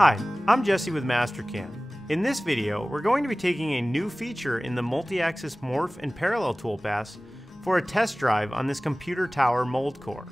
Hi, I'm Jesse with Mastercam. In this video, we're going to be taking a new feature in the multi-axis morph and parallel toolpaths for a test drive on this computer tower mold core.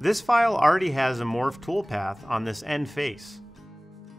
This file already has a morph toolpath on this end face.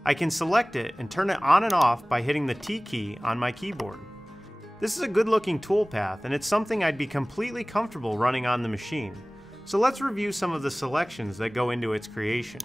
I can select it and turn it on and off by hitting the T key on my keyboard. This is a good looking toolpath and it's something I'd be completely comfortable running on the machine. So let's review some of the selections that go into its creation.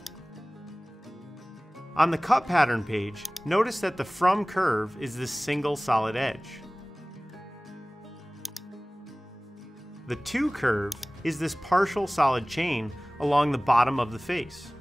On the cut pattern page, notice that the from curve is this single solid edge. The to curve is this partial solid chain along the bottom of the face.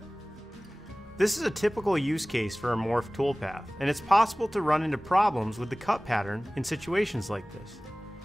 This is a typical use case for a morph toolpath, and it's possible to run into problems with the cut pattern in situations like this.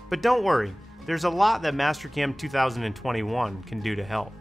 But don't worry, there's a lot that Mastercam 2021 can do to help.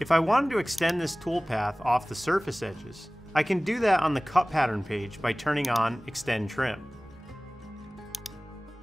If I wanted to extend this toolpath off the surface edges, I can do that on the cut pattern page by turning on Extend Trim.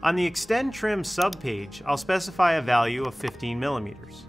On the Extend Trim subpage, I'll specify a value of 15 millimeters.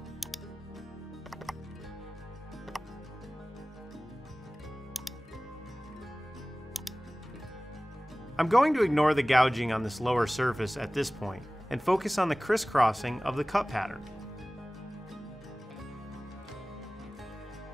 I'm going to ignore the gouging on this lower surface at this point and focus on the crisscrossing of the cut pattern.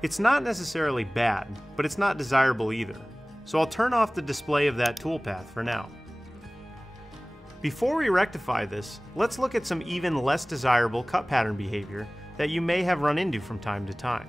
It's not necessarily bad, but it's not desirable either, so I'll turn off the display of that toolpath for now. Before we rectify this, let's look at some even less desirable cut pattern behavior that you may have run into from time to time.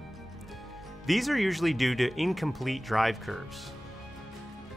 These are usually due to incomplete drive curves.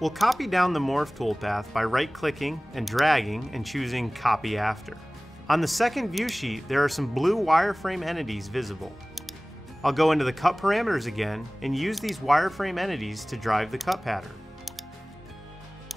We'll copy down the morph toolpath by right-clicking and dragging and choosing Copy After. On the second view sheet, there are some blue wireframe entities visible. I'll go into the cut parameters again and use these wireframe entities to drive the cut pattern.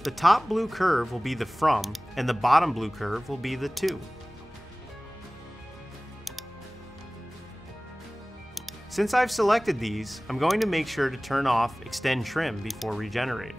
The top blue curve will be the from and the bottom blue curve will be the to. Since I've selected these, I'm going to make sure to turn off Extend Trim before regenerating.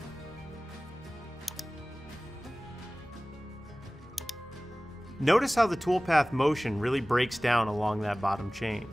Notice how the toolpath motion really breaks down along that bottom chain.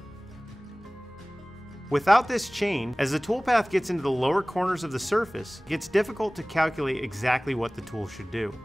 Without this chain, as the toolpath gets into the lower corners of the surface, it gets difficult to calculate exactly what the tool should do.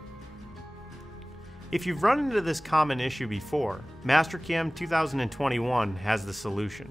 If you've run into this common issue before, Mastercam 2021 has the solution.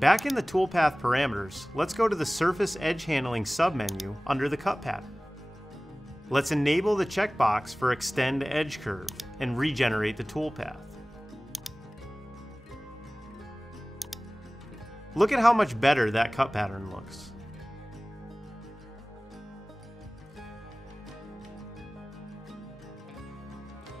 Back in the toolpath parameters, let's go to the Surface Edge Handling submenu under the cut pattern. Let's enable the checkbox for Extend Edge Curve and regenerate the toolpath. Look at how much better that cut pattern looks.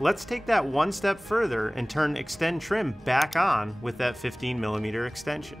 Let's take that one step further and turn extend trim back on with that 15 millimeter extension.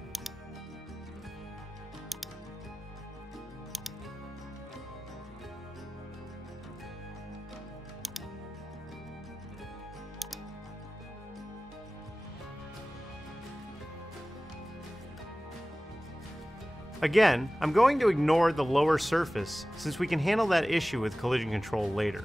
Again, I'm going to ignore the lower surface since we can handle that issue with collision control later.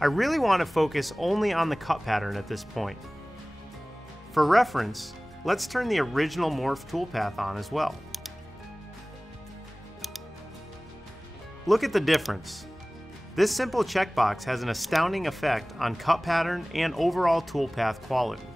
I really want to focus only on the cut pattern at this point. For reference, let's turn the original morph toolpath on as well. Look at the difference. This simple checkbox has an astounding effect on cut pattern and overall toolpath quality.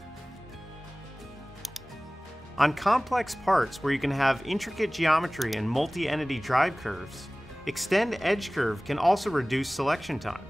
On complex parts where you can have intricate geometry and multi-entity drive curves, Extend Edge Curve can also reduce selection time.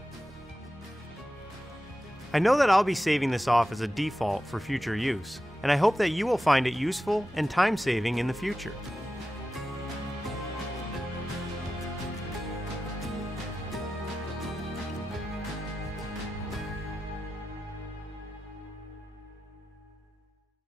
I know that I'll be saving this off as a default for future use, and I hope that you will find it useful and time-saving in the future.